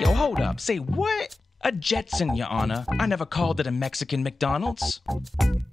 Yo, hold up. Say what? A Jetson, Your Honor. I never called it a Mexican McDonald's.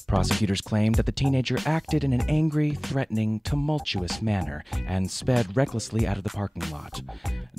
Prosecutors claimed that the teenager acted in an angry, threatening, tumultuous manner and sped recklessly out of the parking lot.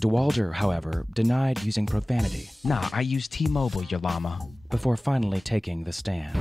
DeWalder, however, denied using profanity. Nah, I used T Mobile, Your Llama. Before finally taking the stand.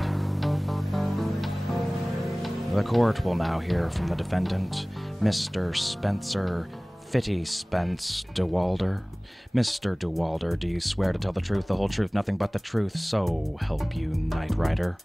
The court will now hear from the defendant, Mr. Spencer Fitty Spence DeWalder. Mr. DeWalder, do you swear to tell the truth, the whole truth, nothing but the truth, so help you, Knight Rider?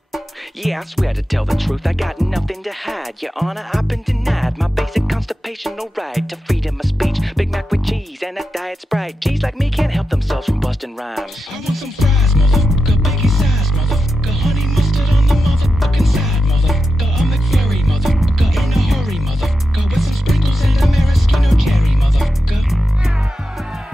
Yeah, I swear to tell the truth, I got nothing to hide. Your Honor, I've been denied my basic constitutional right to freedom of speech. Big Mac with cheese and a diet Sprite. G's like me can't help themselves from busting rhymes.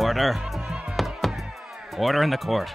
Order. Order in the court.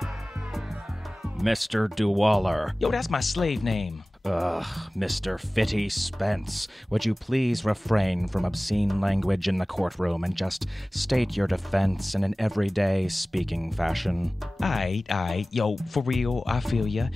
Mr. DeWaller. Yo, that's my slave name. Ugh, Mr. Fitty Spence, would you please refrain from obscene language in the courtroom and just state your defense in an everyday speaking fashion? Aight, aight. Yo, for real, I feel ya.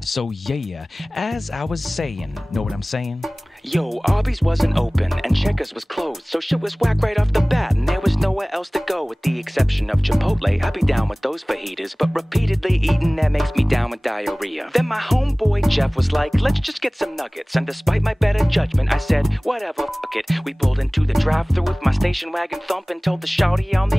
So, yeah, as I was saying, know what I'm saying? Yo, Arby's wasn't open and Checkers was closed, so shit was whack right off the bat, and there was nowhere else to go with the exception of Chipotle. I'd be down with those fajitas, but repeatedly eating that makes me down with diarrhea. Then my homeboy Jeff was like, let's just get some nuggets, and despite my better judgment, I said, whatever, fuck it. We pulled into the drive-thru with my station wagon thump and told the shouty on the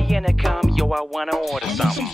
intercom, yo, I wanna order something.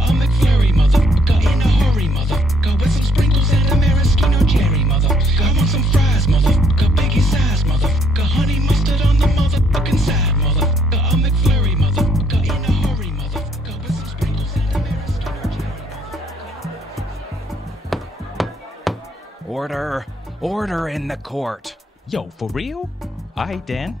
Order. Order in the court. Yo, for real? Aight, Dan.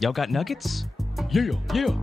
Y'all got nuggets? Yeah, yeah.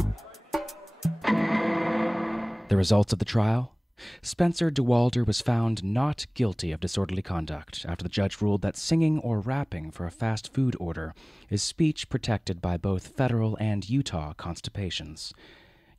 The results of the trial? Spencer DeWalder was found not guilty of disorderly conduct after the judge ruled that singing or rapping for a fast food order is speech protected by both federal and Utah constipations.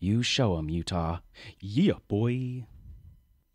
You show 'em, Utah. Yeah, boy.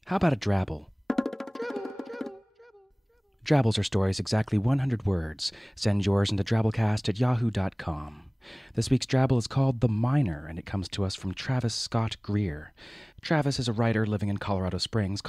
How about a drabble? Drabbles are stories exactly 100 words. Send yours into drabblecast at yahoo.com. This week's Drabble is called The Miner, and it comes to us from Travis Scott Greer. Travis is a writer living in Colorado Springs.